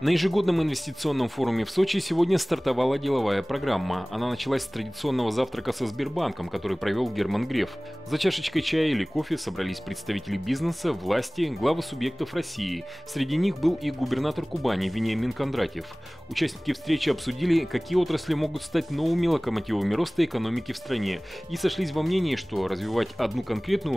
На ежегодном инвестиционном форуме в Сочи сегодня стартовала деловая программа. Она началась с традиционного завтрака со Сбербанком, который провел Герман Греф. За чашечкой чая или кофе собрались представители бизнеса, власти, главы субъектов России. Среди них был и губернатор Кубани Вениамин Кондратьев. Участники встречи обсудили, какие отрасли могут стать новыми локомотивами роста экономики в стране, и сошлись во мнении, что развивать одну конкретную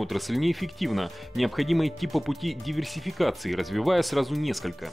отрасль неэффективно. Необходимо идти по пути диверсификации, развивая сразу несколько.